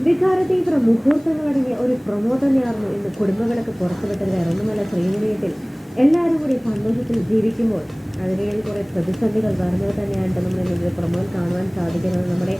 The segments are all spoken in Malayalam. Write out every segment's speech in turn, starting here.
വികാരതീവ്ര മുഹൂർത്തങ്ങളടങ്ങിയ ഒരു പ്രമോ തന്നെയായിരുന്നു ഇന്ന് കുടുംബങ്ങളൊക്കെ പുറത്തുവിട്ടത് വേറൊന്നുമല്ല ശ്രീനിലയത്തിൽ എല്ലാവരും കൂടി സന്തോഷത്തിൽ ജീവിക്കുമ്പോൾ അതിനിടയിൽ കുറെ പ്രതിസന്ധികൾ വരുന്നത് തന്നെയാണ് നമ്മൾ പ്രമോയിൽ കാണുവാൻ സാധിക്കുന്നത്. നമ്മുടെ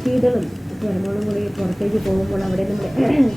ശീതളും ചെറുമോളും കൂടി പുറത്തേക്ക് പോകുമ്പോൾ അവിടെ നമ്മുടെ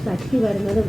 സച്ചി വരുന്നതും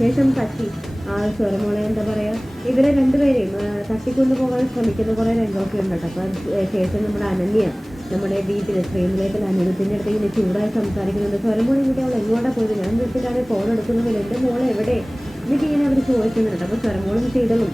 ശേഷം സച്ചി ആ സ്വരമോളെ എന്താ പറയുക ഇവരെ രണ്ടുപേരെയും തട്ടിക്കൊണ്ടുപോകാൻ തട്ടിക്കൊണ്ടു പോകാൻ ശ്രമിക്കുന്ന കുറേ രംഗമൊക്കെ ഉണ്ട് കേട്ടോ അപ്പം ശേഷം നമ്മുടെ അനന്യ നമ്മുടെ വീട്ടിൽ ശ്രീനിലയത്തിൽ അനിരുദ്ധിന്റെ അടുത്ത് ഇങ്ങനെ ചൂടായി സംസാരിക്കുന്നുണ്ട്. സ്വരമോളെ ഇങ്ങോട്ട് അവൾ എങ്ങോട്ടാ പോയത്? ഞാൻ വീട്ടിലാണ് ഫോൺ എടുക്കുന്നതിൽ. എന്റെ മോളെ എവിടെ? എന്നിട്ട് ഇങ്ങനെ അവർ ചോദിക്കുന്നുണ്ട്. അപ്പോൾ സ്വരമോളും ചെയ്തതും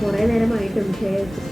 കുറേ നേരമായിട്ടും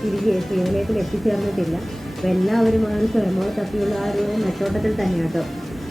തിരികെ ശ്രീനിലയത്തിൽ എത്തിച്ചേർന്നിട്ടില്ല. അപ്പോൾ എല്ലാവരും ആ ഒരു സ്വരമോളെ തപ്പിയുള്ള ആ ഒരു നെട്ടോട്ടത്തിൽ തന്നെയാട്ടോ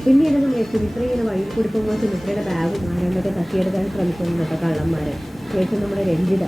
പിന്നീട് നമ്മൾ സുമിത്ര ഇങ്ങനെ വഴി കൂടി പോകുമ്പോൾ സുമിത്രയുടെ ബാഗും ആരാണ്ടൊക്കെ തട്ടിയെടുക്കാൻ ശ്രമിക്കുന്നുണ്ട് കേട്ടോ കള്ളന്മാരെ. ശേഷം നമ്മുടെ രഞ്ജിത.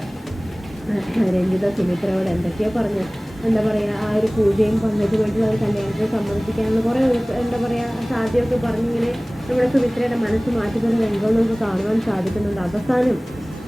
രഞ്ജിത സുമിത്രയോട് എന്തൊക്കെയോ പറഞ്ഞു എന്താ പറയുക ആ ഒരു പൂജയും പങ്കജുമായിട്ടുള്ള ഒരു കല്യാണത്തിന് സമ്മതിപ്പിക്കാനുള്ള കുറേ എന്താ പറയുക സാധ്യമൊക്കെ പറഞ്ഞിങ്ങനെ നമ്മുടെ സുമിത്രയുടെ മനസ്സ് മാറ്റുന്ന രംഗം നമുക്ക് കാണുവാൻ സാധിക്കുന്നുണ്ട്. അവസാനം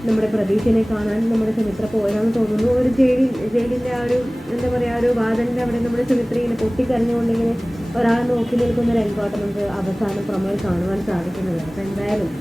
നമ്മുടെ പ്രതീക്ഷനെ കാണാൻ നമ്മുടെ സുമിത്ര പോരാന്ന് തോന്നുന്നു. ഒരു ജയിലിൽ ജയിലിന്റെ ആ ഒരു എന്താ പറയുക ഒരു വാദന്റെ അവിടെ നമ്മുടെ സുമിത്ര ഇങ്ങനെ പൊട്ടിക്കരഞ്ഞുകൊണ്ടിങ്ങനെ ഒരാളെ നോക്കി നിൽക്കുന്ന രംഗമായിട്ട് നമുക്ക് അവസാനം പ്രമോയിൽ കാണുവാൻ സാധിക്കുന്നത് അപ്പം എന്തായാലും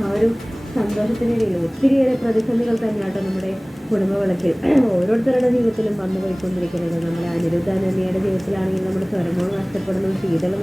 ആ ഒരു സന്തോഷത്തിനിടയിൽ ഒത്തിരിയേറെ പ്രതിസന്ധികൾ തന്നെയാട്ടോ നമ്മുടെ കുടുംബവിളക്കിൽ. ഓരോരുത്തരുടെ ജീവിതത്തിലും വന്നു പോയിക്കൊണ്ടിരിക്കുന്നത് നമ്മുടെ അനിരുദ്ധ അനന്യയുടെ ജീവിതത്തിലാണെങ്കിൽ നമ്മുടെ സ്വരമോൾ നഷ്ടപ്പെടുന്നു ശീതളും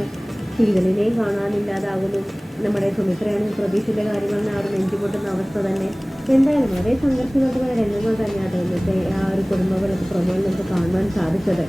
ശീതളിനെയും കാണാനില്ലാതാകുന്നു നമ്മുടെ സുമിത്രയാണെങ്കിൽ പ്രതീക്ഷിച്ച കാര്യങ്ങൾ അവിടെ നെഞ്ചുപൊട്ടുന്ന അവസ്ഥ തന്നെ. എന്തായാലും അതേ സംഘർഷമായിട്ടുള്ള രംഗങ്ങൾ തന്നെയാണ് ഇന്നത്തെ ആ ഒരു കുടുംബവിളക്ക് പ്രമോയിൽ നമുക്ക് കാണുവാൻ സാധിച്ചത്.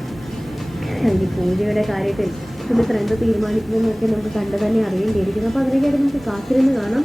ഈ പൂജയുടെ കാര്യത്തിൽ സുമിത്ര എന്ത് തീരുമാനിക്കുമെന്നൊക്കെ നമുക്ക് കണ്ടു തന്നെ അറിയേണ്ടിയിരിക്കുന്നു. അപ്പോൾ അതിനൊക്കെയായിട്ട് നമുക്ക് കാത്തിരുന്ന് കാണാം.